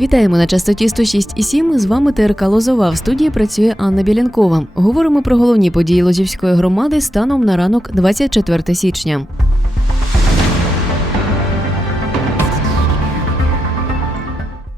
Вітаємо на частоті 106,7. З вами ТРК Лозова. В студії працює Анна Білянкова. Говоримо про головні події Лозівської громади станом на ранок 24 січня.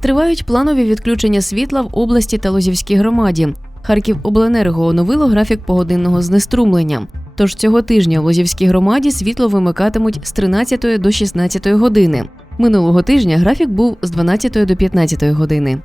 Тривають планові відключення світла в області та Лозівській громаді. Харків Обленерго оновило графік погодинного знеструмлення. Тож цього тижня в Лозівській громаді світло вимикатимуть з 13 до 16 години. Минулого тижня графік був з 12 до 15 години.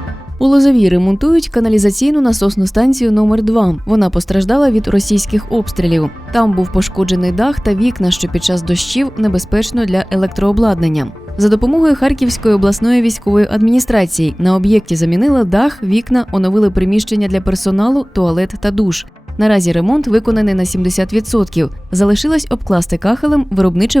У Лозовій ремонтують каналізаційну насосну станцію номер 2 Вона постраждала від російських обстрілів. Там був пошкоджений дах та вікна, що під час дощів небезпечно для електрообладнання. За допомогою Харківської обласної військової адміністрації на об'єкті замінили дах, вікна, оновили приміщення для персоналу, туалет та душ. Наразі ремонт виконаний на 70%. Залишилось обкласти кахелем виробниче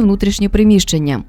внутрішнє приміщення.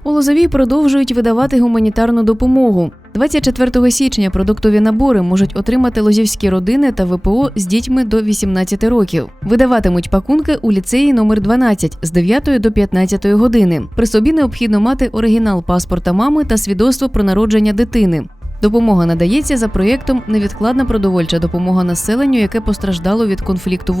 У Лозовій продовжують видавати гуманітарну допомогу. 24 січня продуктові набори можуть отримати лозівські родини та ВПО з дітьми до 18 років. Видаватимуть пакунки у ліцеї номер 12 з 9 до 15 години. При собі необхідно мати оригінал паспорта мами та свідоцтво про народження дитини. Допомога надається за проєктом Невідкладна продовольча допомога населенню, яке постраждало від конфлікту в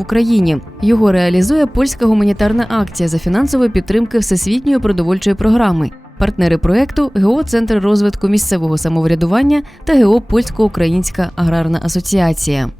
Україні. Його реалізує польська гуманітарна акція за фінансової підтримки Всесвітньої продовольчої програми. Партнери проєкту ГО Центр розвитку місцевого самоврядування та ГО Польсько-Українська аграрна асоціація.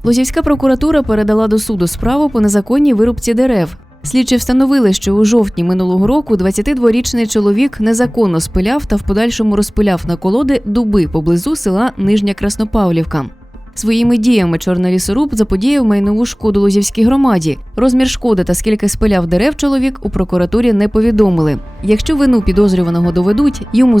Лозівська прокуратура передала до суду справу по незаконній вирубці дерев. Слідчі встановили, що у жовтні минулого року 22-річний чоловік незаконно спиляв та в подальшому розпиляв на колоди дуби поблизу села Нижня Краснопавлівка. Своїми діями чорний лісоруб заподіяв майнову шкоду Лозівській громаді. Розмір шкоди та скільки спиляв дерев чоловік у прокуратурі не повідомили. Якщо вину підозрюваного доведуть, йому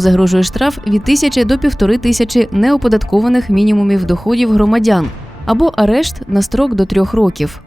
загрожує штраф від тисячі до півтори тисячі неоподаткованих мінімумів доходів громадян або арешт на строк до трьох років.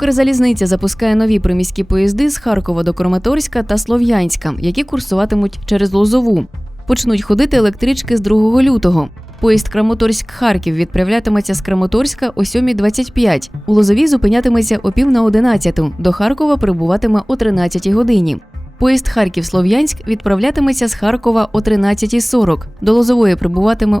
Укрзалізниця запускає нові приміські поїзди з Харкова до Краматорська та Слов'янська, які курсуватимуть через Лозову. Почнуть ходити електрички з 2 лютого. Поїзд Краматорськ-Харків відправлятиметься з Краматорська о 7.25. У Лозовій зупинятиметься о пів на 11. До Харкова прибуватиме о 13 годині. Поїзд Харків-Слов'янськ відправлятиметься з Харкова о 13.40. До Лозової прибуватиме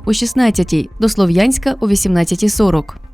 о 16.00, до Слов'янська о 18.40.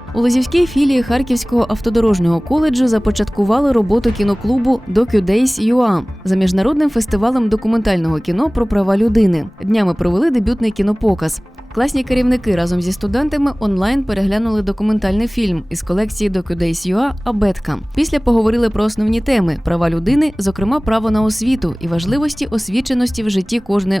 У Лозівській філії Харківського автодорожнього коледжу започаткували роботу кіноклубу DocuDays UA за міжнародним фестивалем документального кіно про права людини. Днями провели дебютний кінопоказ. Класні керівники разом зі студентами онлайн переглянули документальний фільм із колекції DocuDays.ua «Абетка». Після поговорили про основні теми права людини, зокрема право на освіту і важливості освіченості в житті кожної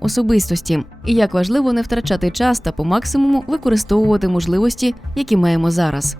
особистості, і як важливо не втрачати час та по максимуму використовувати можливості, які маємо зараз.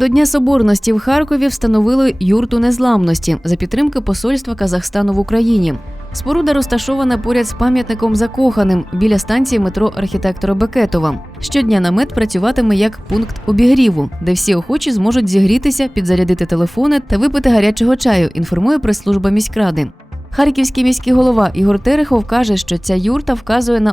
До Дня Соборності в Харкові встановили юрту незламності за підтримки посольства Казахстану в Україні. Споруда розташована поряд з пам'ятником закоханим біля станції метро архітектора Бекетова. Щодня намет працюватиме як пункт обігріву, де всі охочі зможуть зігрітися, підзарядити телефони та випити гарячого чаю. Інформує прес-служба міськради. Харківський міський голова Ігор Терехов каже, що ця юрта вказує на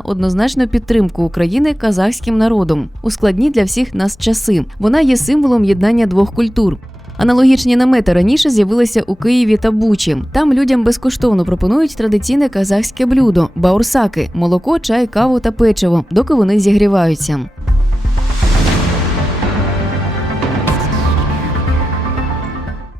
однозначну підтримку України казахським народом у складні для всіх нас часи. Вона є символом єднання двох культур. Аналогічні намети раніше з'явилися у Києві та Бучі. Там людям безкоштовно пропонують традиційне казахське блюдо баурсаки, молоко, чай, каву та печиво, доки вони зігріваються.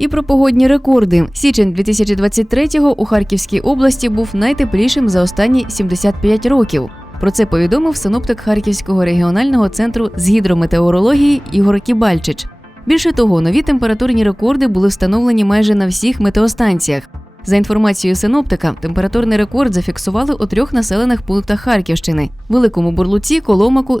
І про погодні рекорди. Січень 2023-го у Харківській області був найтеплішим за останні 75 років. Про це повідомив синоптик Харківського регіонального центру з гідрометеорології Ігор Кібальчич. Більше того, нові температурні рекорди були встановлені майже на всіх метеостанціях. За інформацією синоптика, температурний рекорд зафіксували у трьох населених пунктах Харківщини: Великому Бурлуці, Коломаку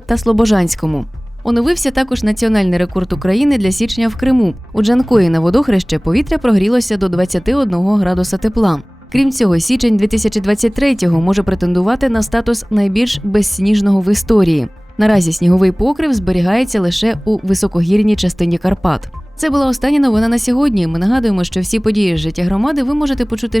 та Слобожанському. Оновився також національний рекорд України для січня в Криму. У Джанкої на водохреще повітря прогрілося до 21 градуса тепла. Крім цього, січень 2023-го може претендувати на статус найбільш безсніжного в історії. Наразі сніговий покрив зберігається лише у високогірній частині Карпат. Це була остання новина на сьогодні. Ми нагадуємо, що всі події з життя громади ви можете почути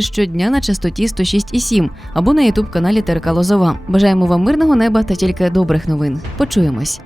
щодня на частоті 106,7 або на ютуб каналі ТРК Лозова. Бажаємо вам мирного неба та тільки добрих новин. Почуємось.